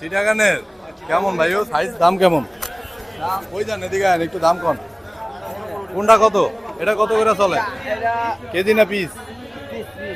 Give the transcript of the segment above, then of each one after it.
সিটাগানের কেমন ভাই? ও সাইজ দাম কেমন? ওই যান এদিকে একটু দাম কম। কোনটা কত? এটা কত করে চলে? কেজি না পিস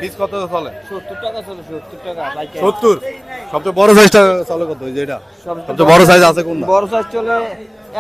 পিস কত চলে? সত্তর টাকা চলে সত্তর টাকা সত্তর? সবচেয়ে বড় সাইজটা চলে কত? যে এটা। সবচেয়ে বড় সাইজ আছে কোনটা? বড় সাইজ চলে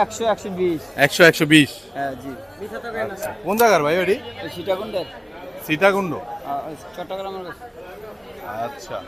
একশো একশো বিশ। একশো একশো বিশ। হ্যাঁ জি। কোন জায়গার ভাই ওটি? সীতাকুণ্ডের। সীতাকুণ্ড। চট্টগ্রামের আচ্ছা।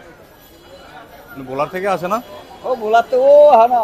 বোলার থেকে আসে না? ও ভোলাতে ও হানা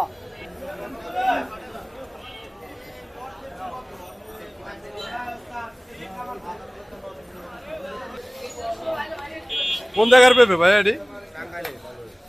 কোন জায়গার পেঁপে ভাই এটি?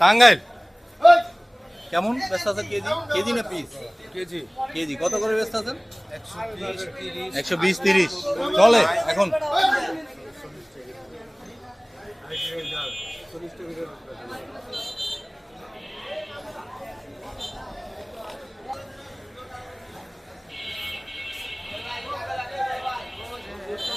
টাঙ্গাইল। কেমন? ব্যস্ত আছে কেজি? কেজি না পিস কেজি। কেজি। কত করে ব্যস্ত আছেন? একশো বিশ তিরিশ। চলে এখন।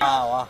好啊